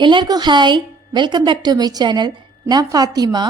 எல்லாருக்கும் hi welcome back to my channel நான் ஃபாத்திமா.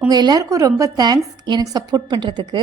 உங்கள் எல்லாருக்கும் ரொம்ப தேங்க்ஸ் எனக்கு சப்போர்ட் பண்ணுறதுக்கு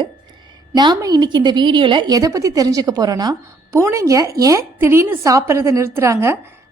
நாம் இன்னைக்கு இந்த வீடியோவில் எதை பற்றி தெரிஞ்சுக்க போகிறோன்னா பூனைங்க ஏன் திடீர்னு சாப்பிட்றத நிறுத்துகிறாங்க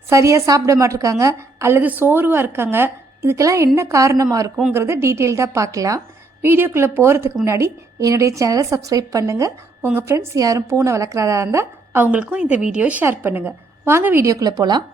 சரியாக சாப்பிட மாட்டிருக்காங்க? அல்லது சோர்வாக இருக்காங்க? இதுக்கெல்லாம் என்ன காரணமாக இருக்குங்கிறத டீட்டெயில்டாக பார்க்கலாம். வீடியோக்குள்ளே போகிறதுக்கு முன்னாடி என்னுடைய சேனலை சப்ஸ்கிரைப் பண்ணுங்கள் உங்கள் ஃப்ரெண்ட்ஸ் யாரும் பூனை வளர்க்குறதா இருந்தால் அவங்களுக்கும் இந்த வீடியோ ஷேர் பண்ணுங்கள் வாங்க வீடியோக்குள்ளே போகலாம்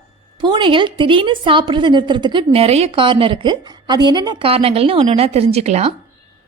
பூனைகள் திடீர்னு சாப்பிட்றத நிறுத்துறதுக்கு நிறைய காரணம் இருக்குது அது என்னென்ன காரணங்கள்னு ஒன்று ஒன்றா தெரிஞ்சுக்கலாம்.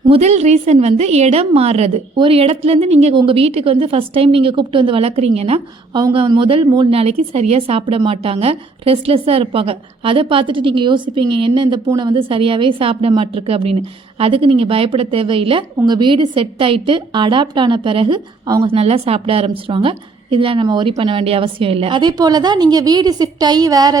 முதல் ரீசன் வந்து இடம் மாறுறது. ஒரு இடத்துலேருந்து நீங்கள் உங்கள் வீட்டுக்கு வந்து ஃபஸ்ட் டைம் நீங்கள் கூப்பிட்டு வந்து வளர்க்குறீங்கன்னா அவங்க முதல் மூணு நாளைக்கு சரியாக சாப்பிட மாட்டாங்க. ரெஸ்ட்லெஸ்ஸாக இருப்பாங்க. அதை பார்த்துட்டு நீங்கள் யோசிப்பீங்க என்ன இந்த பூனை வந்து சரியாகவே சாப்பிட மாட்டிருக்கு? அப்படின்னு. அதுக்கு நீங்கள் பயப்பட தேவையில்லை. உங்கள் வீடு செட் ஆகிட்டு அடாப்ட் ஆன பிறகு அவங்க நல்லா சாப்பிட ஆரம்பிச்சிருவாங்க. இதெல்லாம் நம்ம ஒரி பண்ண வேண்டிய அவசியம் இல்லை. அதே போல தான் நீங்கள் வீடு ஷிஃப்ட் ஆகி வேறு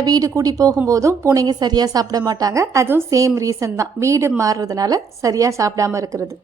வீடு கூட்டி போகும்போதும் பூனைங்க சரியாக சாப்பிட மாட்டாங்க. அதுவும் சேம் ரீசன் தான். வீடு மாறுறதுனால சரியாக சாப்பிடாம இருக்கிறது.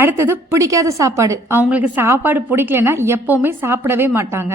அடுத்தது பிடிக்காத சாப்பாடு. அவங்களுக்கு சாப்பாடு பிடிக்கலன்னா எப்போவுமே சாப்பிடவே மாட்டாங்க.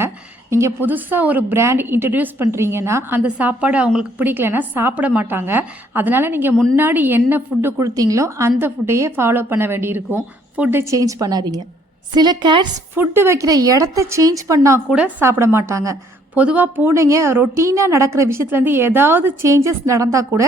நீங்கள் புதுசாக ஒரு பிராண்ட் இன்ட்ரடியூஸ் பண்ணுறீங்கன்னா அந்த சாப்பாடு அவங்களுக்கு பிடிக்கலன்னா சாப்பிட மாட்டாங்க. அதனால் நீங்கள் முன்னாடி என்ன ஃபுட்டு கொடுத்தீங்களோ அந்த ஃபுட்டையே ஃபாலோ பண்ண வேண்டியிருக்கும். ஃபுட்டை சேஞ்ச் பண்ணாதீங்க. சில கேட்ஸ் ஃபுட்டு வைக்கிற இடத்த சேஞ்ச் பண்ணால் கூட சாப்பிட மாட்டாங்க. பொதுவாக பூனைங்க ரொட்டீனாக நடக்கிற விஷயத்துலேருந்து ஏதாவது சேஞ்சஸ் நடந்தால் கூட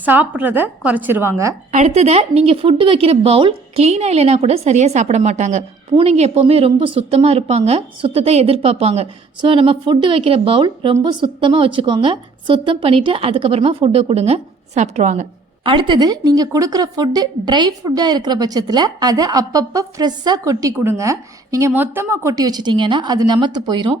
சாப்பிட்றத குறைச்சிருவாங்க. அடுத்ததாக நீங்கள் ஃபுட்டு வைக்கிற பவுல் க்ளீனாக இல்லைனா கூட சரியாக சாப்பிட மாட்டாங்க. பூனைங்க எப்போவுமே ரொம்ப சுத்தமாக இருப்பாங்க சுத்தத்தை எதிர்பார்ப்பாங்க. ஸோ நம்ம ஃபுட்டு வைக்கிற பவுல் ரொம்ப சுத்தமாக வச்சுக்கோங்க. சுத்தம் பண்ணிவிட்டு அதுக்கப்புறமா ஃபுட்டை கொடுங்க சாப்பிட்ருவாங்க அடுத்தது நீங்கள் கொடுக்குற ஃபுட்டு ட்ரை ஃபுட்டாக இருக்கிற பட்சத்தில் அதை அப்பப்போ ஃப்ரெஷ்ஷாக கொட்டி கொடுங்க. நீங்கள் மொத்தமாக கொட்டி வச்சிட்டிங்கன்னா அது நமத்து போயிடும்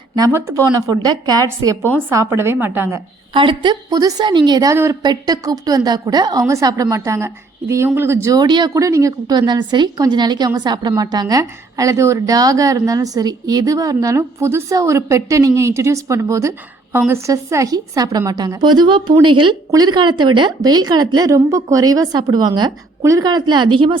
நமத்து போன ஃபுட்டை கேட்ஸ் எப்பவும் சாப்பிடவே மாட்டாங்க. அடுத்து புதுசாக நீங்கள் ஏதாவது ஒரு பெட்டை கூப்பிட்டு வந்தால் கூட அவங்க சாப்பிட மாட்டாங்க. இது இவங்களுக்கு ஜோடியாக கூட நீங்கள் கூப்பிட்டு வந்தாலும் சரி கொஞ்ச நாளைக்கு அவங்க சாப்பிட மாட்டாங்க. அல்லது ஒரு டாகாக இருந்தாலும் சரி எதுவாக இருந்தாலும் புதுசாக ஒரு பெட்டை நீங்கள் இன்ட்ரடியூஸ் பண்ணும்போது அவங்க ஸ்ட்ரெஸ் ஆகி சாப்பிட மாட்டாங்க. பொதுவாக பூனைகள் குளிர்காலத்தை விட வெயில் காலத்தில் ரொம்ப குறைவாக சாப்பிடுவாங்க. குளிர்காலத்தில் அதிகமாக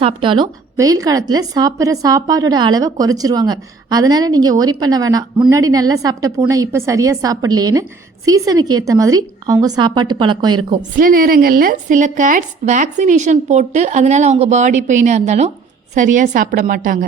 சாப்பிட்டாலும் வெயில் காலத்தில் சாப்பிட்ற சாப்பாடோட அளவை குறைச்சிருவாங்க. அதனால் நீங்கள் ஒரி பண்ண வேணாம். முன்னாடி நல்லா சாப்பிட்ட பூனை இப்போ சரியாக சாப்பிடலையேன்னு சீசனுக்கு ஏற்ற மாதிரி அவங்க சாப்பாட்டு பழக்கம் இருக்கும். சில நேரங்களில் சில கேட்ஸ் வேக்சினேஷன் போட்டு அதனால் அவங்க பாடி பெயினாக இருந்தாலும் சரியாக சாப்பிட மாட்டாங்க.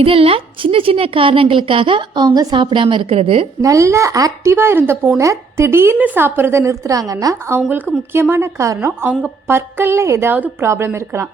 இதெல்லாம் சின்ன சின்ன காரணங்களுக்காக அவங்க சாப்பிடாம இருக்கிறது. நல்லா ஆக்டிவாக இருந்த பூனை திடீர்னு சாப்பிட்றத நிறுத்துறாங்கன்னா அவங்களுக்கு முக்கியமான காரணம் அவங்க பற்களில் ஏதாவது ப்ராப்ளம் இருக்கலாம்.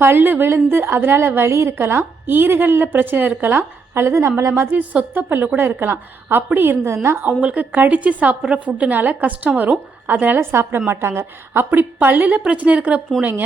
பல்லு விழுந்து அதனால் வலி இருக்கலாம் ஈறுகளில் பிரச்சனை இருக்கலாம் அல்லது நம்மளை மாதிரி சொத்த பல்லு கூட இருக்கலாம். அப்படி இருந்ததுன்னா அவங்களுக்கு கடித்து சாப்பிட்ற ஃபுட்டுனால கஷ்டம் வரும். அதனால் சாப்பிட மாட்டாங்க. அப்படி பல்லில் பிரச்சனை இருக்கிற பூனைங்க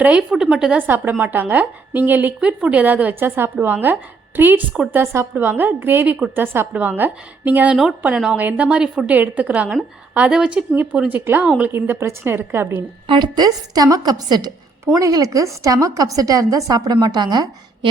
ட்ரை ஃபுட்டு மட்டும் தான் சாப்பிட மாட்டாங்க. நீங்கள் லிக்விட் ஃபுட் ஏதாவது வச்சா சாப்பிடுவாங்க. ட்ரீட்ஸ் கொடுத்தா சாப்பிடுவாங்க. கிரேவி கொடுத்தா சாப்பிடுவாங்க. நீங்கள் அதை நோட் பண்ணணும். அவங்க எந்த மாதிரி ஃபுட்டு எடுத்துக்கிறாங்கன்னு அதை வச்சு நீங்கள் புரிஞ்சுக்கலாம். அவங்களுக்கு இந்த பிரச்சனை இருக்குது அப்படின்னு. அடுத்து ஸ்டமக் அப்செட் பூனைகளுக்கு ஸ்டமக் அப்செட்டாக இருந்தால் சாப்பிட மாட்டாங்க.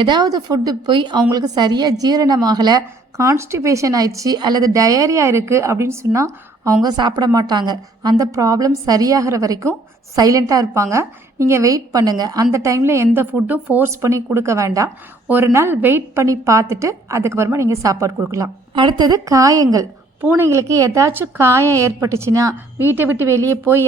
ஏதாவது ஃபுட்டு போய் அவங்களுக்கு சரியாக ஜீரணமாகலை கான்ஸ்டிபேஷன் ஆயிடுச்சு அல்லது டயரியா இருக்குது அப்படின்னு சொன்னால் அவங்க சாப்பிட மாட்டாங்க. அந்த ப்ராப்ளம் சரியாகிற வரைக்கும் சைலண்ட்டாக இருப்பாங்க. நீங்கள் வெயிட் பண்ணுங்கள் அந்த டைமில் எந்த ஃபுட்டும் ஃபோர்ஸ் பண்ணி கொடுக்க வேண்டாம். ஒரு நாள் வெயிட் பண்ணி பார்த்துட்டு அதுக்கப்புறமா நீங்கள் சாப்பாடு கொடுக்கலாம். அடுத்தது காயங்கள். பூனைங்களுக்கு ஏதாச்சும் காயம் ஏற்பட்டுச்சுன்னா வீட்டை விட்டு வெளியே போய்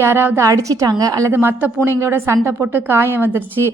யாராவது அடிச்சிட்டாங்க அல்லது மற்ற பூனைங்களோட சண்டை போட்டு காயம் வந்துருச்சு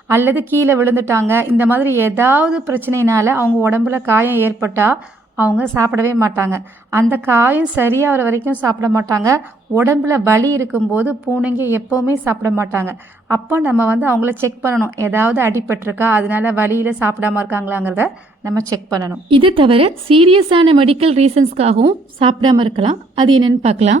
அல்லது கீழே விழுந்துட்டாங்க இந்த மாதிரி ஏதாவது பிரச்சனைனால அவங்க உடம்புல காயம் ஏற்பட்டால் அவங்க சாப்பிடவே மாட்டாங்க. அந்த காயும் சரியாகிற வரைக்கும் சாப்பிட மாட்டாங்க. உடம்புல வலி இருக்கும்போது பூனைங்க எப்போவுமே சாப்பிட மாட்டாங்க. அப்போ நம்ம வந்து அவங்கள செக் பண்ணணும். ஏதாவது அடிபட்டிருக்கா? அதனால வலியில் சாப்பிடாம இருக்காங்களாங்கிறத நம்ம செக் பண்ணணும். இது தவிர சீரியஸான மெடிக்கல் ரீசன்ஸ்க்காகவும் சாப்பிடாம இருக்கலாம். அது என்னன்னு பார்க்கலாம்.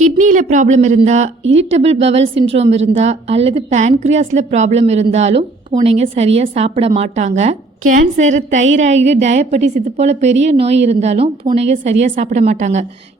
கிட்னியில் ப்ராப்ளம் இருந்தால் இரிட்டபிள் பவல் சின்ட்ரோம் இருந்தால் அல்லது பேன்க்ரியாஸில் ப்ராப்ளம் இருந்தாலும் பூனைங்க சரியாக சாப்பிட மாட்டாங்க. கேன்சர் தைராய்டு டயபெட்டிஸ் இது போல் பெரிய நோய் இருந்தாலும் பூனையை சரியாக சாப்பிட மாட்டாங்க.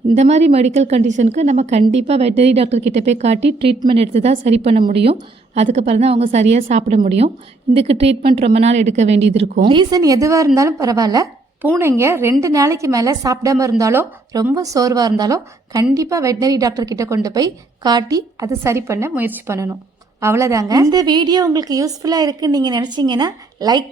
இந்த மாதிரி மெடிக்கல் கண்டிஷனுக்கு நம்ம கண்டிப்பாக வெட்டரி டாக்டர் கிட்ட போய் காட்டி ட்ரீட்மெண்ட் எடுத்து தான் சரி பண்ண முடியும். அதுக்கப்புறம் தான் அவங்க சரியாக சாப்பிட முடியும். இதுக்கு ட்ரீட்மெண்ட் ரொம்ப நாள் எடுக்க வேண்டியது இருக்கும். ரீசன் எதுவாக இருந்தாலும் பரவாயில்ல. பூனைங்க ரெண்டு நாளைக்கு மேலே சாப்பிடாம இருந்தாலோ ரொம்ப சோர்வாக இருந்தாலோ கண்டிப்பாக வெட்டினரி டாக்டர் கிட்ட கொண்டு போய் காட்டி அதை சரி பண்ண முயற்சி பண்ணணும். அவ்வளோதாங்க இந்த வீடியோ உங்களுக்கு யூஸ்ஃபுல்லாக இருக்குன்னு நீங்கள் நினச்சிங்கன்னா லைக்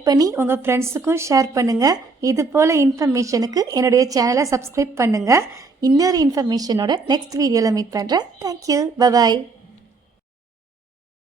பண்ணி உங்கள் ஃப்ரெண்ட்ஸுக்கும் ஷேர் பண்ணுங்கள் இது போல் இன்ஃபர்மேஷனுக்கு என்னுடைய சேனலை சப்ஸ்கிரைப் பண்ணுங்கள் இன்னொரு இன்ஃபர்மேஷனோட நெக்ஸ்ட் வீடியோவில் மீட் பண்ணுறேன் தேங்க்யூ பபாய்